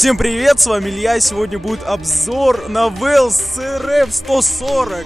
Всем привет, с вами Илья, сегодня будет обзор на Wells CRF 140.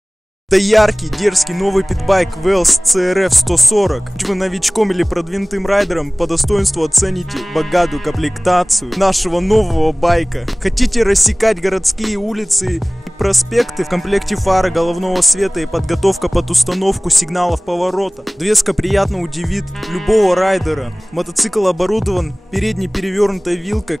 Это яркий, дерзкий новый питбайк Wells CRF 140. Будь вы новичком или продвинутым райдером, по достоинству оцените богатую комплектацию нашего нового байка. Хотите рассекать городские улицы и проспекты в комплекте фары головного света и подготовка под установку сигналов поворота. Двеска приятно удивит любого райдера. Мотоцикл оборудован передней перевернутой вилкой,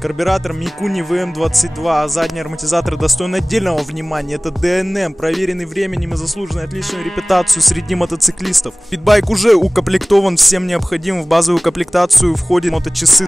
Карбюратор Микуни ВМ-22, а задний ароматизатор достоин отдельного внимания. Это ДНМ, проверенный временем и заслуженный отличную репутацию среди мотоциклистов. Питбайк уже укомплектован всем необходимым. В базовую комплектацию входит моточасы,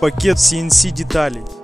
пакет CNC деталей.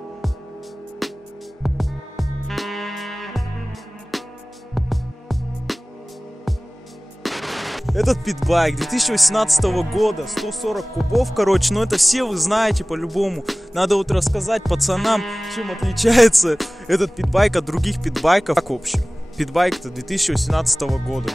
Этот питбайк 2018 года, 140 кубов, короче, но это все вы знаете по-любому. Надо вот рассказать пацанам, чем отличается этот питбайк от других питбайков. Так, в общем, питбайк это 2018 года.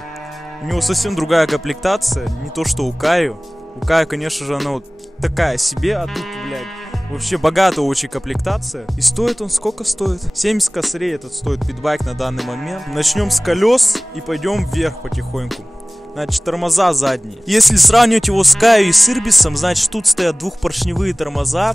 У него совсем другая комплектация, не то что у Каю. У Кая, конечно же, она вот такая себе, а тут, блядь, вообще богатая очень комплектация. И стоит он сколько стоит? 70 косарей этот стоит питбайк на данный момент. Начнем с колес и пойдем вверх потихоньку. Значит, тормоза задние. Если сравнивать его с Каю и с Ирбисом, значит, тут стоят двухпоршневые тормоза,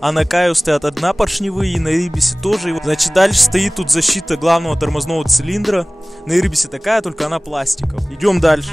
а на Каю стоят однопоршневые, и на Ирбисе тоже. Значит, дальше стоит тут защита главного тормозного цилиндра. На Ирбисе такая, только она пластиковая. Идем дальше.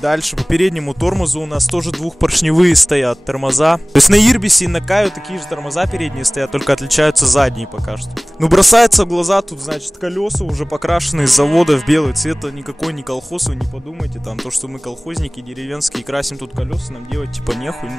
Дальше по переднему тормозу у нас тоже двухпоршневые стоят тормоза. То есть на Ирбисе и на Каю такие же тормоза передние стоят, только отличаются задние пока что. Ну бросается в глаза тут, значит, колеса уже покрашены с завода в белый цвет. Никакой не колхоз, вы не подумайте. Там то, что мы колхозники деревенские, красим тут колеса, нам делать типа нехуй.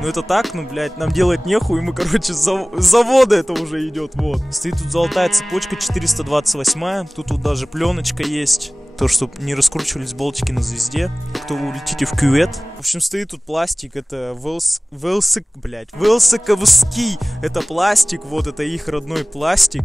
Ну это так, ну, блядь, нам делать нехуй, мы, короче, с завода это уже идет, вот. Стоит тут золотая цепочка 428, тут вот даже пленочка есть то, чтобы не раскручивались болтики на звезде. Кто вы улетите в кювет. В общем, стоит тут пластик, это Велс... Велсик, блядь, Велсиковский. Это пластик, вот это их родной пластик.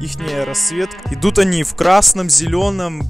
Ихняя расцветка. Идут они в красном, зеленом,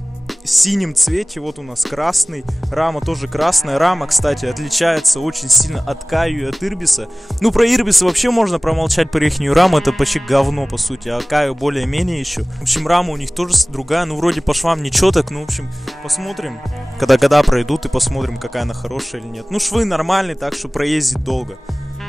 синем цвете. Вот у нас красный. Рама тоже красная. Рама, кстати, отличается очень сильно от Каю и от Ирбиса. Ну, про Ирбиса вообще можно промолчать про ихнюю раму. Это почти говно, по сути. А Каю более-менее еще. В общем, рама у них тоже другая. Ну, вроде по швам ничего так. Ну, в общем, посмотрим. Когда года пройдут и посмотрим, какая она хорошая или нет. Ну, швы нормальные, так что проездить долго.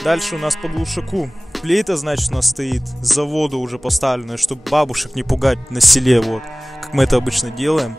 Дальше у нас по глушаку. Плейта, значит, у нас стоит с завода уже поставленная, чтобы бабушек не пугать на селе, вот. Как мы это обычно делаем.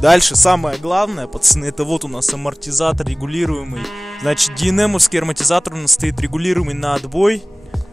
Дальше самое главное, пацаны, это вот у нас амортизатор регулируемый. Значит, DNM-овский амортизатор у нас стоит регулируемый на отбой.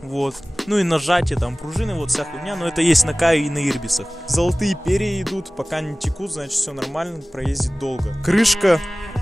Вот. Ну и нажатие, там пружины, вот вся хуйня. Но это есть на Каю и на Ирбисах. Золотые перья идут, пока не текут, значит все нормально, проездит долго. Крышка,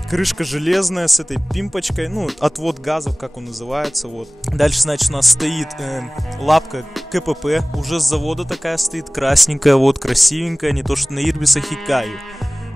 крышка железная с этой пимпочкой, ну, отвод газов, как он называется, вот. Дальше, значит, у нас стоит э, лапка КПП, уже с завода такая стоит, красненькая, вот, красивенькая, не то что на Ирбисах и Каю.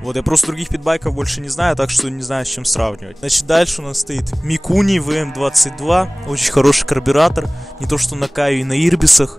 Вот, я просто других питбайков больше не знаю, так что не знаю, с чем сравнивать. Значит, дальше у нас стоит Микуни VM22, очень хороший карбюратор, не то что на Каю и на Ирбисах.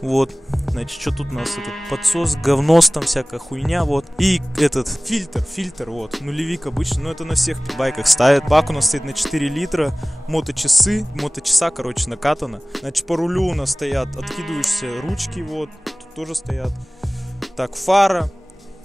Вот, значит, что тут у нас этот подсос, говнос, там всякая хуйня, вот. И этот фильтр, фильтр, вот, нулевик обычно, но это на всех питбайках ставят. Бак у нас стоит на 4 литра, моточасы, моточаса, короче, накатано. Значит, по рулю у нас стоят откидывающиеся ручки, вот, тут тоже стоят. Так, фара,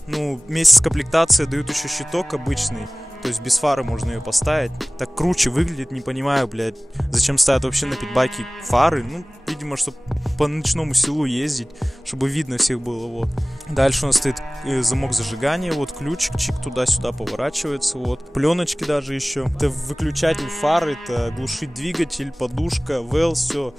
ну, вместе с комплектацией дают еще щиток обычный. То есть без фары можно ее поставить. Так круче выглядит, не понимаю, блядь. Зачем ставят вообще на питбайке фары? Ну, видимо, чтобы по ночному селу ездить, чтобы видно всех было, вот. Дальше у нас стоит э, замок зажигания, вот ключик, чик туда-сюда поворачивается, вот. Пленочки даже еще. Это выключатель фары, это глушить двигатель, подушка, вел, все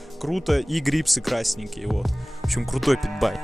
круто. И грипсы красненькие, вот. В общем, крутой питбайк.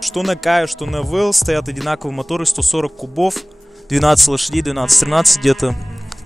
Что на Каю, что на Вэл стоят одинаковые моторы 140 кубов, 12 лошадей, 12-13 где-то.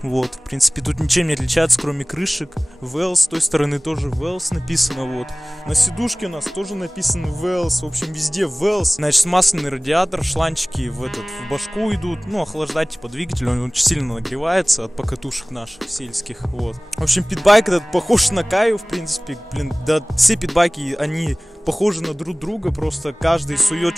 Вот, в принципе, тут ничем не отличается, кроме крышек. Wells, с той стороны тоже Wells написано, вот. На сидушке у нас тоже написано Wells, в общем, везде Wells. Значит, масляный радиатор, шланчики в этот, в башку идут, ну, охлаждать, типа, двигатель, он очень сильно нагревается от покатушек наших сельских, вот. В общем, питбайк этот похож на Каю, в принципе, блин, да, все питбайки, они похожи на друг друга, просто каждый сует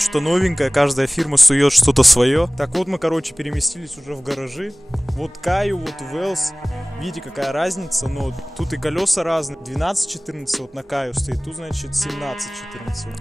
что-то новенькое, каждая фирма сует что-то свое. Так вот мы, короче, переместились уже в гаражи. Вот Каю, вот Велс. Видите, какая разница, но тут и колеса разные. 12-14 вот на Каю стоит, тут, значит, 17-14.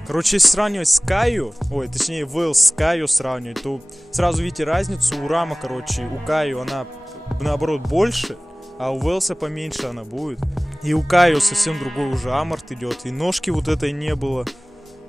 Короче, если сравнивать с Каю, ой, точнее, Велс с Каю сравнивать, то сразу видите разницу. У рама, короче, у Каю она, наоборот, больше, а у Велса поменьше она будет. И у Каю совсем другой уже аморт идет, и ножки вот этой не было.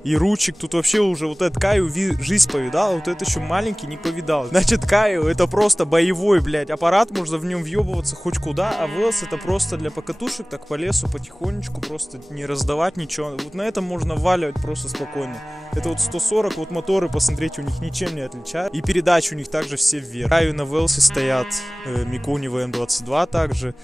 И ручек, тут вообще уже вот этот Каю жизнь повидал, а вот это еще маленький не повидал. Значит, Каю это просто боевой, блядь, аппарат, можно в нем въебываться хоть куда, а Велс это просто для покатушек, так по лесу потихонечку, просто не раздавать ничего. Вот на этом можно валивать просто спокойно. Это вот 140, вот моторы, посмотрите, у них ничем не отличают. И передачи у них также все вверх. Каю на Велсе стоят э, Микуни ВМ-22 также,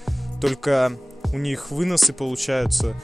только у них выносы получаются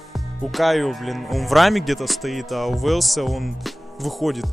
у Каю, блин, он в раме где-то стоит, а у Велса он выходит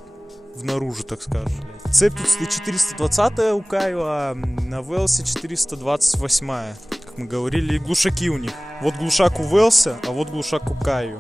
в наружу, так скажем. Цепь тут стоит 420 у Каю, а на Велсе 428 как мы говорили, и глушаки у них. Вот глушак у Велса, а вот глушак у Каю.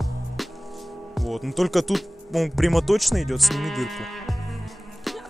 Вот, но только тут он прямоточно идет, сними дырку.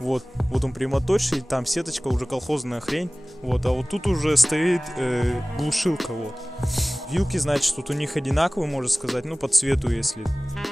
Вот, вот он прямоточный, там сеточка уже колхозная хрень. Вот, а вот тут уже стоит э, глушилка, вот. Вилки, значит, тут у них одинаковые, можно сказать, ну, по цвету, если.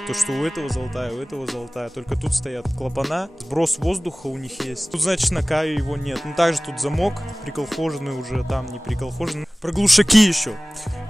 То, что у этого золотая, у этого золотая. Только тут стоят клапана, сброс воздуха у них есть. Тут, значит, на Каю его нет. Ну, также тут замок приколхоженный уже, там не приколхоженный. Про глушаки еще.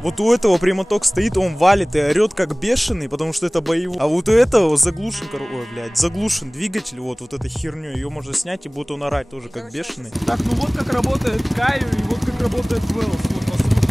Вот у этого прямоток стоит, он валит и орет как бешеный, потому что это боевой. А вот у этого заглушен, ой, блядь, заглушен двигатель, вот, вот этой херню. Ее можно снять и будет он орать тоже как бешеный. Так, ну вот как работает Каю и вот как работает Велс. Вот, послушай.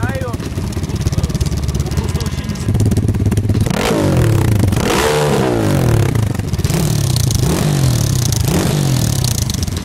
Каю, вот, вот просто вообще не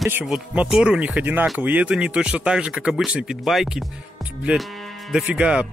Общем, вот моторы у них одинаковые, и это не точно так же, как обычные питбайки. Тут, блядь, дофига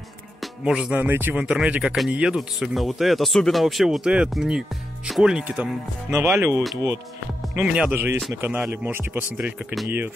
можно найти в интернете, как они едут, особенно вот этот. Особенно вообще вот этот, они школьники там наваливают, вот. Ну, у меня даже есть на канале, можете посмотреть, как они едут.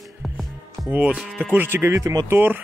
Вот, такой же тяговитый мотор,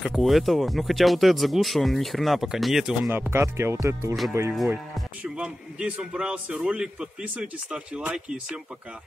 как у этого. Ну, хотя вот этот заглушен, он ни хрена пока не едет, он на обкатке, а вот это уже боевой. В общем, вам, надеюсь, вам понравился ролик, подписывайтесь, ставьте лайки и всем пока.